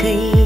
可以